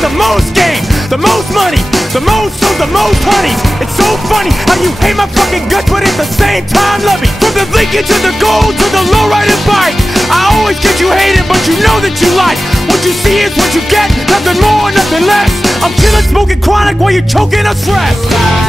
got the most game, the most money, the most so the most honey. It's so funny how you hate my fucking guts, but at the same time love me. From the Lincoln to the gold to the lowrider bike, I always get you hating, but you know that you like. What you see is what you get, nothing more, nothing less. I'm killing, smoking chronic while you're choking on stress.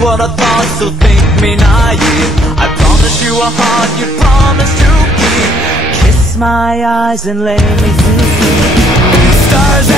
What I thought, so think me naive. I promise you a heart you promise to keep. Kiss my eyes and lay me to sleep. Stars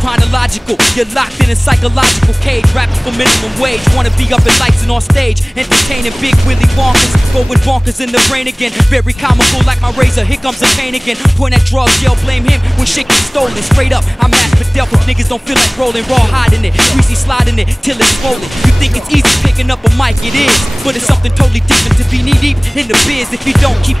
chronological. You're locked in a psychological cage. Rapping for minimum wage. Wanna be up in lights and on stage. Entertaining big Willy Wonkers. Going bonkers in the brain again. Very comical like my razor. Here comes the pain again. Point at drugs, yell, blame him when shit gets stolen. Straight up, I'm ass Fidel cause niggas don't feel like rolling. Raw hiding it. Greasy sliding it till it's swollen. You think it's easy picking up a mic, it is. But it's something totally different to be knee deep in the biz. If you don't keep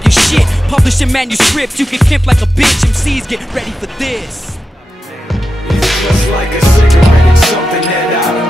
your shit, publishing manuscripts, you get pimp like a bitch. MCs get ready for this. Just like a cigarette, it's something that I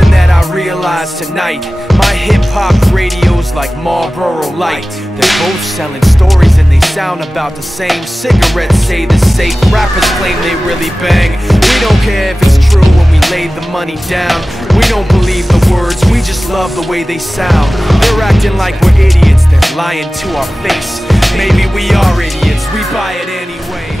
tonight. My hip hop radio's like Marlboro Light. They're both selling stories and they sound about the same. Cigarettes say the safe, rappers claim they really bang. We don't care if it's true when we lay the money down. We don't believe the words, we just love the way they sound. They're acting like we're idiots, they're lying to our face. Maybe we are idiots, we buy it anyway.